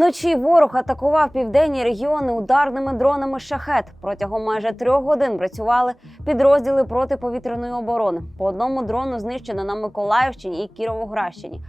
Вночі ворог атакував південні регіони ударними дронами шахет. Протягом майже трьох годин працювали підрозділи протиповітряної оборони. По одному дрону знищено на Миколаївщині і Кіровоградщині.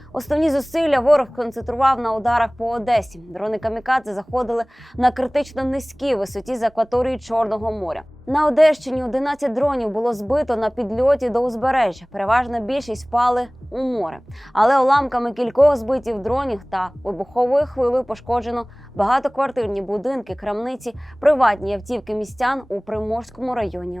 Основні зусилля ворог концентрував на ударах по Одесі. Дрони камікадзе заходили на критично низькій висоті з акваторії Чорного моря. На Одещині 11 дронів було збито на підльоті до узбережжя. Переважна більшість впали у море. Але уламками кількох збитів дронів та вибуховою хвилею пошкоджено багатоквартирні будинки, крамниці, приватні автівки містян у Приморському районі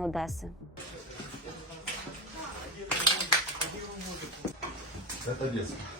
Одеси. Это детство.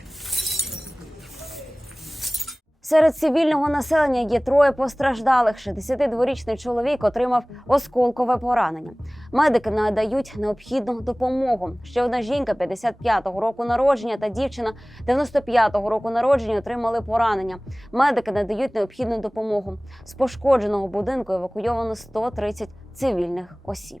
Серед цивільного населення є троє постраждалих. 62-річний чоловік отримав осколкове поранення. Медики надають необхідну допомогу. Ще одна жінка 55-го року народження та дівчина 95-го року народження отримали поранення. Медики надають необхідну допомогу. З пошкодженого будинку евакуйовано 130 цивільних осіб.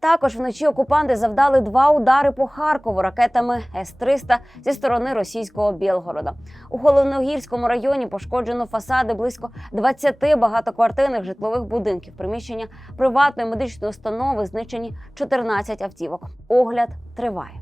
Також вночі окупанти завдали два удари по Харкову ракетами С-300 зі сторони російського Білгорода. У Холодногірському районі пошкоджено фасади близько 20 багатоквартирних житлових будинків. Приміщення приватної медичної установи знищені 14 автівок. Огляд триває.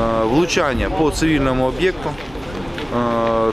Е, влучання по цивільному об'єкту,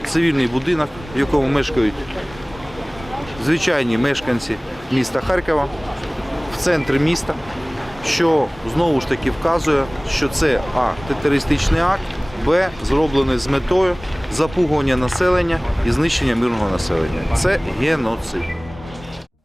цивільний будинок, в якому мешкають звичайні мешканці міста Харкова в центрі міста, що знову ж таки вказує, що це А. Терористичний акт, Б. Зроблений з метою запугування населення і знищення мирного населення. Це геноцид.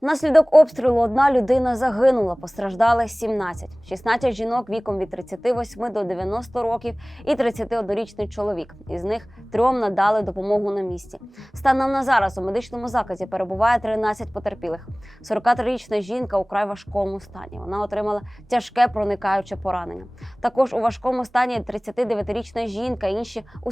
Внаслідок обстрілу одна людина загинула, постраждали 17. 16 жінок віком від 38 до 90 років і 31-річний чоловік. Із них трьом надали допомогу на місці. Станом на зараз у медичному закладі перебуває 13 потерпілих. 43-річна жінка у край важкому стані. Вона отримала тяжке проникаюче поранення. Також у важкому стані 39-річна жінка, інші у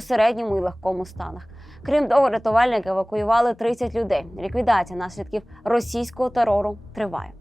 середньому і легкому станах. Крім того, рятувальники евакуювали 30 людей. Ліквідація наслідків російського терору триває.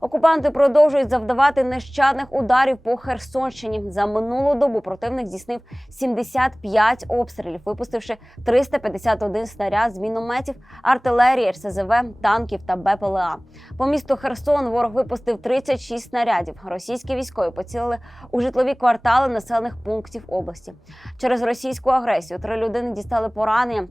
Окупанти продовжують завдавати нещадних ударів по Херсонщині. За минулу добу противник здійснив 75 обстрілів, випустивши 351 снаряд з мінометів, артилерії, РСЗВ, танків та БПЛА. По місту Херсон ворог випустив 36 снарядів. Російські військові поцілили у житлові квартали населених пунктів області. Через російську агресію три людини дістали поранення.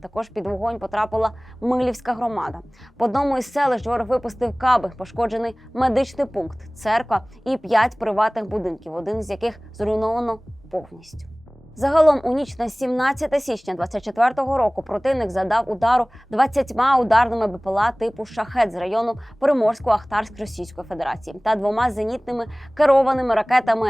Також під вогонь потрапила Милівська громада. По одному із селищ ворог випустив каби, пошкоджений медичний пункт, церква і п'ять приватних будинків, один з яких зруйновано повністю. Загалом у ніч на 17 січня 24-го року противник задав удару 20 ударними БПЛА типу шахет з району Приморсько-Ахтарськ Російської Федерації та двома зенітними керованими ракетами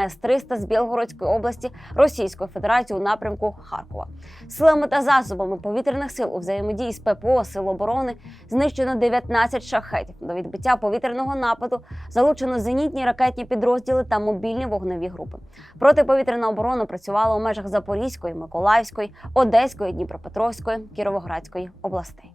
С-300 з Білгородської області Російської Федерації у напрямку Харкова. Силами та засобами повітряних сил у взаємодії з ППО Сил оборони знищено 19 шахетів. До відбиття повітряного нападу залучено зенітні ракетні підрозділи та мобільні вогневі групи. Протиповітряна оборона працювала у межах Запорізької, Миколаївської, Одеської, Дніпропетровської, Кіровоградської областей.